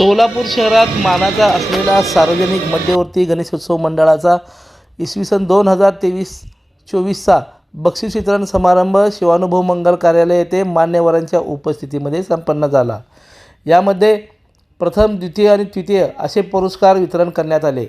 सोलापूर शहरात मानाचा असलेला सार्वजनिक मध्यवर्ती गणेशोत्सव मंडळाचा इसवी सन दोन हजार तेवीस चोवीसचा बक्षीस वितरण समारंभ शिवानुभव मंगल कार्यालय येथे मान्यवरांच्या उपस्थितीमध्ये संपन्न झाला. यामध्ये प्रथम द्वितीय आणि तृतीय असे पुरस्कार वितरण करण्यात आले.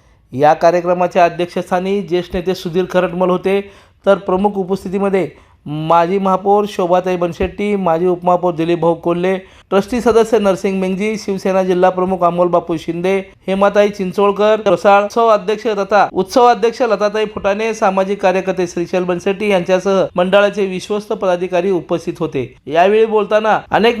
या कार्यक्रमाच्या अध्यक्षस्थानी ज्येष्ठ नेते सुधीर खरटमल होते. तर प्रमुख उपस्थितीमध्ये माजी महापौर शोभाताई बनशेट्टी माजी उपमहापौर दिलीप भाऊ कोल्हे ट्रस्टी सदस्य नरसिंग मेंगजी शिवसेना जिल्हा प्रमुख अमोल बापू शिंदे हेमाताई चिंचोळकर रसाळ उत्सव अध्यक्ष तथा उत्सव अध्यक्ष लताताई फुटाणे सामाजिक कार्यकर्ते श्रीशैल बनशेट्टी यांच्यासह मंडळाचे विश्वस्त पदाधिकारी उपस्थित होते. यावेळी बोलताना अनेक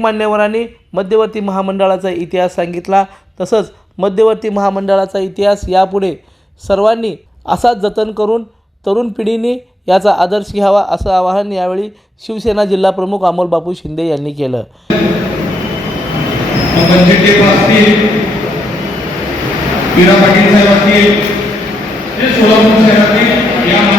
मान्यवरांनी मध्यवर्ती महामंडळाचा इतिहास सांगितला तसंच मध्यवर्ती महामंडळाचा इतिहास यापुढे सर्वांनी असाच जतन करून तरुण पिढीने याचा आदर्श घ्यावा असं आवाहन यावेळी शिवसेना जिल्हाप्रमुख अमोल बापू शिंदे यांनी केलं.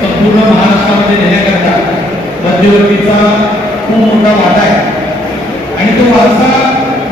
संपूर्ण महाराष्ट्रामध्ये नेण्याकरता मध्यवर्तीचा खूप मोठा वाटा आहे. आणि तो वारसा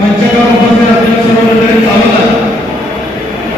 मंचकावर उपस्थित असलेल्या सर्व मंडळी चालवतात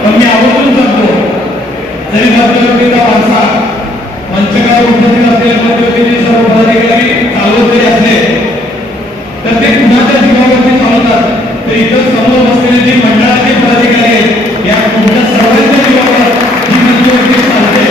पण मी आवर्जून सांगतो जरी मध्यवर्तीचा वारसा मंचकावर उपस्थित असलेल्या मध्यवर्तीचे सर्व पदाधिकारी चालवत जरी असले तर ते कुणाच्या जीवावरती चालवतात तर इथं समोर बसलेले जे मंडळाचे पदाधिकारी आहेत या तुमच्या सर्वांच्या जीवावर ही मध्यवर्ती चालते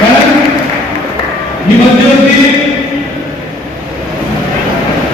कारण ही मध्यवर्ती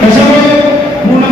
कशामुळे पूर्ण महाराष्ट्रात फिरवते तुम्हाला माहीत आहे आपली मध्यवर्तीची जी सार्वजनिक मिरवणूक आहे ती खूप मोठी आहे आणि तो वारसा आपण सगळेजण जपत असताना या मंडळाच्या पदाधिकाऱ्यांनी आपल्या सगळ्यांनी योग्य असं योगदान आयुष्यभर दिलेलं आहे त्यांच्या मंडळाच्या माध्यमातून लहान दोन मंडळ नक्की आहे पण त्यांच्या सगळ्यांचा सहभाग हा धर्मस्वरूप मध्यवर्ती आहे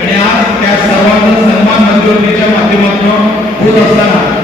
आणि आज त्या सर्वांचा सन्मान मध्यवर्तीच्या माध्यमातून होत असताना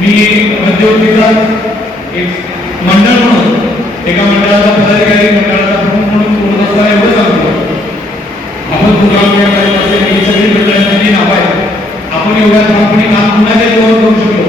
मी मध्यवर्तीचा एक मंडळ म्हणून एका मंडळाचा पदाधिकारी मंडळाचा प्रमुख म्हणून पूर्ण असताना एवढं सांगतो. आपण पुन्हा सगळी मंडळांची नाव आहे आपण एवढ्या ठामपणे काम कुणाच्या जीवावर करू शकतो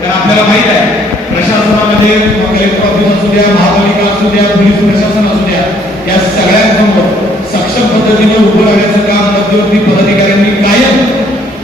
तर आपल्याला माहीत आहे प्रशासनामध्ये कलेक्टर ऑफिस असू द्या महापालिका असू द्या पोलीस प्रशासन असू द्या या सगळ्यांसमोर सक्षम पद्धतीने उभं राहण्याचं काम मध्यवर्ती पदाधिकाऱ्यांनी कायम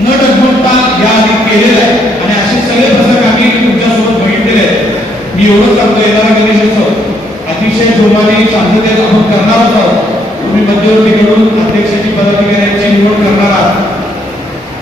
न डगमगता या आधी केलेलं आहे. आणि असे सगळे प्रसंग तुमच्यासोबत बघितलेले आहेत मी एवढं सांगतो येणारा गणेश गणेशोत्सव अतिशय जोमाने शांततेत आपण करणार आहोत तुम्ही मध्यवर्तीकडून अध्यक्षाची पदाधिकाऱ्यांची निवड करणार आहात.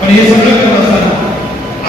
पण हे सगळं करत असताना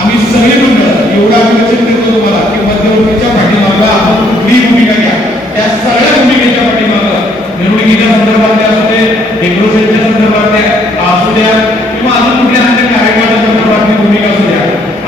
आम्ही सगळे मंडळ एवढा विकसित करतो तुम्हाला की मध्यवर्तीच्या पाठीमागला आपण कुठलीही भूमिका घ्या. त्या सगळ्या भूमिकेच्या पाठीमागं निवडणुकीच्या संदर्भात असू दे डेकोरेशनच्या संदर्भात असू द्या किंवा अजून कुठल्या अन्य कार्यक्रमाच्या संदर्भातली भूमिका असू द्या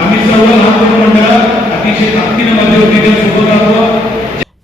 आम्ही सर्व लहान तरुण मंडळ अतिशय ताकदीनं मध्यवर्तीच्या सोबत आहोत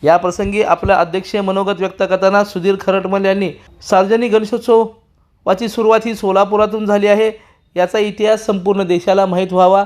या प्रसंगी आपल्या अध्यक्षीय मनोगत व्यक्त करताना सुधीर खरटमल यांनी सार्वजनिक गणेशोत्सवाची सुरुवात ही सोलापुरातून झाली आहे. याचा इतिहास संपूर्ण देशाला माहीत व्हावा.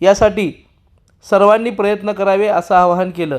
यासाठी सर्वांनी प्रयत्न करावे असं आवाहन केलं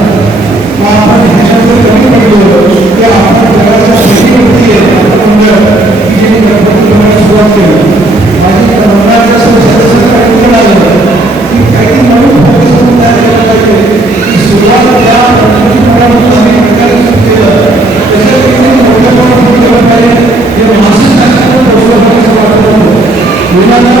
Amen.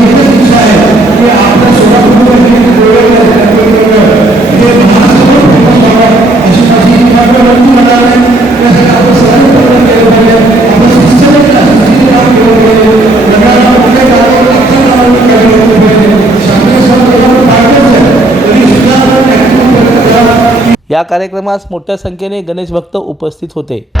या कार्यक्रमास मोठ्या संख्येने गणेश भक्त उपस्थित होते.